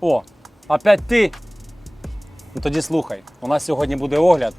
О, опять ти. Ну тоді слухай, у нас сьогодні буде огляд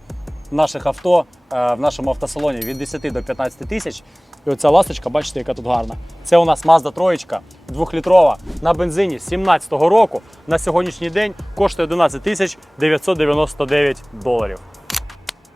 наших авто е, в нашому автосалоні від 10 до 15 тисяч. І оця ласточка, бачите, яка тут гарна. Це у нас Mazda 3, 2-літрова на бензині 17-го року. На сьогоднішній день коштує 11 тисяч 999 доларів.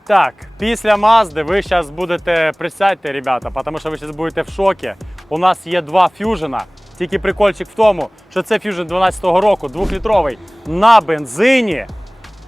Так, після Мазди ви зараз будете присядьте, ребята, тому що ви зараз будете в шокі. У нас є два фюжена. Тільки прикольчик в тому, що це фюжен 12-го року, 2-літровий на бензині.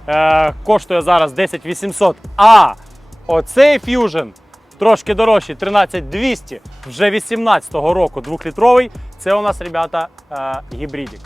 Е, коштує зараз 10 800. А оцей фюжен трошки дорожчий, 13 200, вже 18-го року, 2-літровий. Це у нас, ребята, е, гібридик.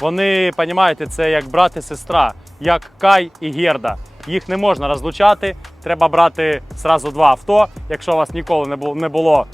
Вони, розумієте, це як брат і сестра, як Кай і Герда. Їх не можна розлучати. Треба брати зразу два авто. Якщо у вас ніколи не було,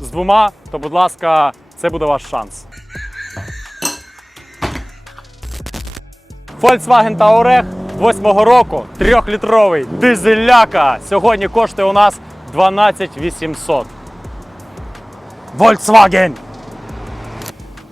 з двома, то будь ласка, це буде ваш шанс. Volkswagen Touareg 8-го року, 3-літровий дизеляка. Сьогодні коштує у нас 12 800. Volkswagen!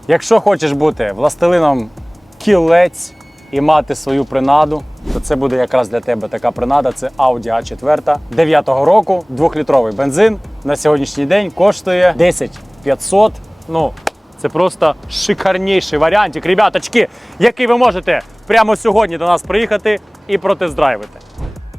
Якщо хочеш бути властелином кілець і мати свою принаду, то це буде якраз для тебе така принада. Це Audi A4 9-го року, 2-літровий бензин. На сьогоднішній день коштує 10 500. Ну, це просто шикарніший варіантик, ребяточки, який ви можете прямо сьогодні до нас приїхати і протест-драйвити.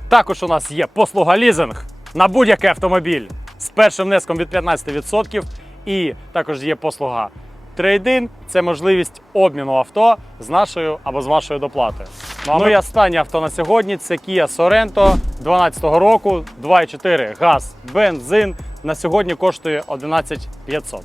Також у нас є послуга лізинг на будь-який автомобіль з першим внеском від 15%. І також є послуга трейдин це можливість обміну авто з нашою або з вашою доплатою. Ну, а ну і останнє авто на сьогодні це Kia Sorento 12-го року, 2,4 газ, бензин. На сьогодні коштує 11 500.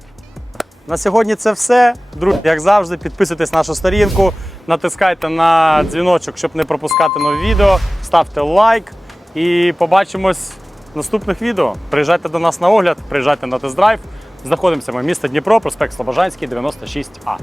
На сьогодні це все. Друзі, як завжди, підписуйтесь на нашу сторінку, натискайте на дзвіночок, щоб не пропускати нові відео, ставте лайк і побачимось в наступних відео. Приїжджайте до нас на огляд, приїжджайте на тест-драйв. Знаходимося ми місто Дніпро, проспект Слобожанський, 96А.